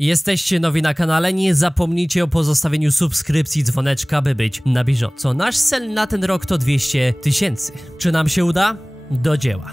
Jesteście nowi na kanale, nie zapomnijcie o pozostawieniu subskrypcji dzwoneczka, by być na bieżąco. Nasz cel na ten rok to 200 tysięcy. Czy nam się uda? Do dzieła.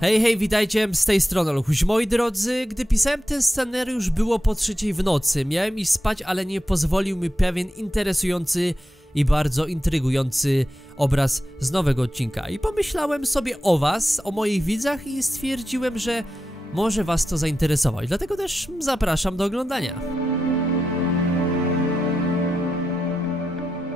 Hej, hej, witajcie, z tej strony Luchuś. Moi drodzy, gdy pisałem ten scenariusz było po trzeciej w nocy. Miałem iść spać, ale nie pozwolił mi pewien interesujący i bardzo intrygujący obraz z nowego odcinka. I pomyślałem sobie o was, o moich widzach i stwierdziłem, że może was to zainteresować. Dlatego też zapraszam do oglądania.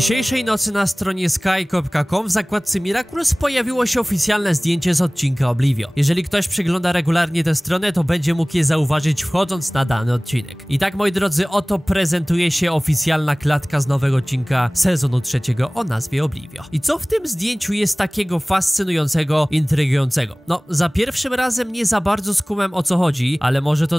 Dzisiejszej nocy na stronie sky.com w zakładce Miraculous pojawiło się oficjalne zdjęcie z odcinka Oblivio. Jeżeli ktoś przegląda regularnie tę stronę, to będzie mógł je zauważyć wchodząc na dany odcinek. I tak moi drodzy, oto prezentuje się oficjalna klatka z nowego odcinka sezonu trzeciego o nazwie Oblivio. I co w tym zdjęciu jest takiego fascynującego, intrygującego? No, za pierwszym razem nie za bardzo skumem o co chodzi, ale może to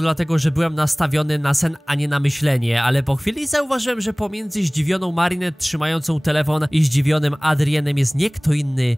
dlatego, że byłem nastawiony na sen, a nie na myślenie, ale po chwili zauważyłem, że pomiędzy zdziwioną Marinette trzymającą telefon i zdziwionym Adrienem jest nie kto inny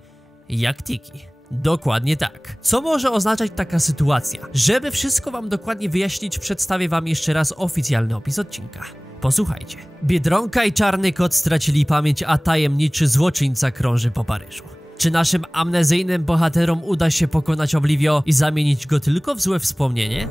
jak Tiki. Dokładnie tak. Co może oznaczać taka sytuacja? Żeby wszystko wam dokładnie wyjaśnić, przedstawię wam jeszcze raz oficjalny opis odcinka. Posłuchajcie. Biedronka i czarny kot stracili pamięć, a tajemniczy złoczyńca krąży po Paryżu. Czy naszym amnezyjnym bohaterom uda się pokonać Oblivio i zamienić go tylko w złe wspomnienie?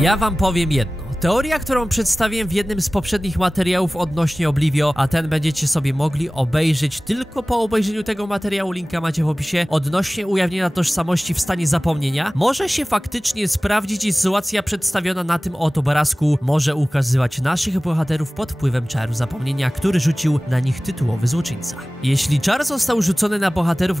Ja wam powiem jedno. Teoria, którą przedstawiłem w jednym z poprzednich materiałów odnośnie Oblivio, a ten będziecie sobie mogli obejrzeć tylko po obejrzeniu tego materiału, linka macie w opisie, odnośnie ujawnienia tożsamości w stanie zapomnienia, może się faktycznie sprawdzić i sytuacja przedstawiona na tym oto obrazku może ukazywać naszych bohaterów pod wpływem czaru zapomnienia, który rzucił na nich tytułowy złoczyńca. Jeśli czar został rzucony na bohaterów,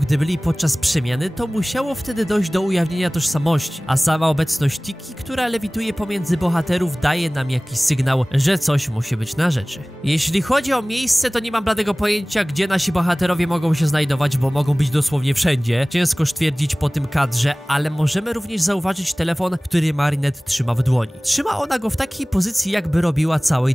gdy byli podczas przemiany, to musiało wtedy dojść do ujawnienia tożsamości, a sama obecność Tiki, która lewituje pomiędzy bohaterów, daje nam jakiś sygnał, że coś musi być na rzeczy. Jeśli chodzi o miejsce, to nie mam bladego pojęcia, gdzie nasi bohaterowie mogą się znajdować, bo mogą być dosłownie wszędzie. Ciężko stwierdzić po tym kadrze, ale możemy również zauważyć telefon, który Marinette trzyma w dłoni. Trzyma ona go w takiej pozycji, jakby robiła całej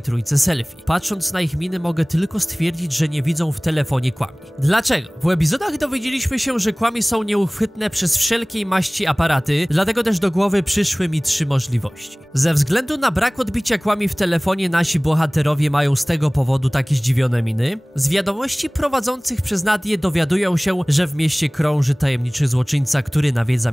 trójce selfie. Patrząc na ich miny, mogę tylko stwierdzić, że nie widzą w telefonie kłami. Dlaczego? W epizodach dowiedzieliśmy się, że kłami są nieuchwytne przez wszelkiej maści aparaty, dlatego też do głowy przyszły mi trzy możliwości. Ze względu na brak odbicia kłami w telefonie nasi bohaterowie mają z tego powodu takie zdziwione miny. Z wiadomości prowadzących przez Nadię dowiadują się, że w mieście krąży tajemniczy złoczyńca, który nawiedza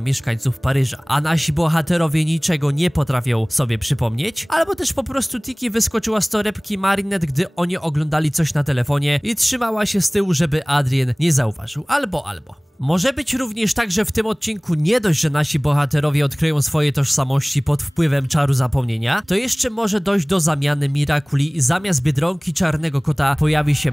mieszkańców Paryża, a nasi bohaterowie niczego nie potrafią sobie przypomnieć, albo też po prostu Tiki wyskoczyła z torebki Marinette, gdy oni oglądali coś na telefonie i trzymała się z tyłu, żeby Adrien nie zauważył, albo albo. Może być również tak, że w tym odcinku nie dość, że nasi bohaterowie odkryją swoje tożsamości pod wpływem czaru zapomnienia, to jeszcze może dojść do zamiany Miraculi i zamiast Biedronki Czarnego Kota pojawi się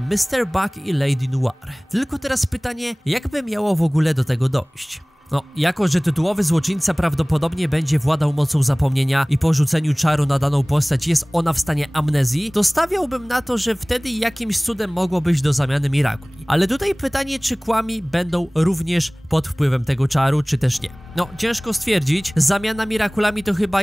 Mr. Buck i Lady Noir. Tylko teraz pytanie, jakby miało w ogóle do tego dojść? No, jako że tytułowy złoczyńca prawdopodobnie będzie władał mocą zapomnienia i po rzuceniu czaru na daną postać jest ona w stanie amnezji, to stawiałbym na to, że wtedy jakimś cudem mogło być do zamiany Mirakuli. Ale tutaj pytanie, czy kłami będą również pod wpływem tego czaru, czy też nie. No, ciężko stwierdzić, zamiana Mirakulami to chyba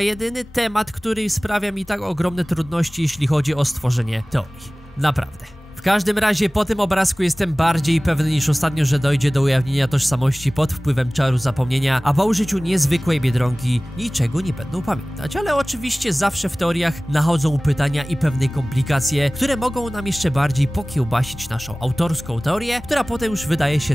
jedyny temat, który sprawia mi tak ogromne trudności, jeśli chodzi o stworzenie teorii. Naprawdę. Każdym razie po tym obrazku jestem bardziej pewny niż ostatnio, że dojdzie do ujawnienia tożsamości pod wpływem czaru zapomnienia, a po użyciu niezwykłej biedronki niczego nie będą pamiętać. Ale oczywiście zawsze w teoriach nachodzą pytania i pewne komplikacje, które mogą nam jeszcze bardziej pokiełbasić naszą autorską teorię, która potem już wydaje się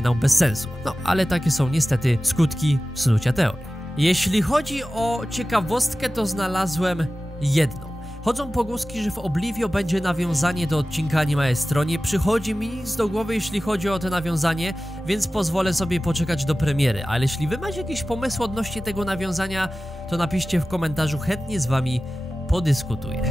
nam bez sensu. No, ale takie są niestety skutki snucia teorii. Jeśli chodzi o ciekawostkę, to znalazłem jedną. Chodzą pogłoski, że w Oblivio będzie nawiązanie do odcinka Animaestro. Nie przychodzi mi nic do głowy, jeśli chodzi o to nawiązanie, więc pozwolę sobie poczekać do premiery. Ale jeśli wy macie jakieś pomysły odnośnie tego nawiązania, to napiszcie w komentarzu, chętnie z wami podyskutuję.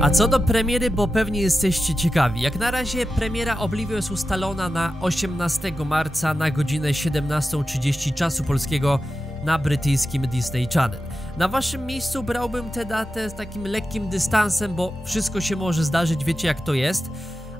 A co do premiery, bo pewnie jesteście ciekawi. Jak na razie premiera Oblivio jest ustalona na 18 marca na godzinę 17.30 czasu polskiego na brytyjskim Disney Channel. Na waszym miejscu brałbym tę datę z takim lekkim dystansem, bo wszystko się może zdarzyć, wiecie jak to jest.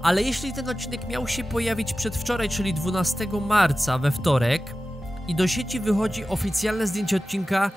Ale jeśli ten odcinek miał się pojawić przedwczoraj, czyli 12 marca we wtorek i do sieci wychodzi oficjalne zdjęcie odcinka,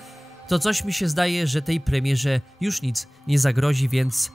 to coś mi się zdaje, że tej premierze już nic nie zagrozi, więc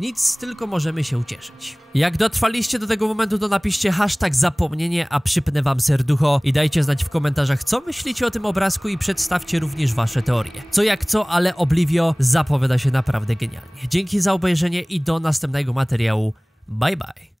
Nic, tylko możemy się ucieszyć. Jak dotrwaliście do tego momentu, to napiszcie hashtag zapomnienie, a przypnę wam serducho i dajcie znać w komentarzach, co myślicie o tym obrazku i przedstawcie również wasze teorie. Co jak co, ale Oblivio zapowiada się naprawdę genialnie. Dzięki za obejrzenie i do następnego materiału. Bye bye.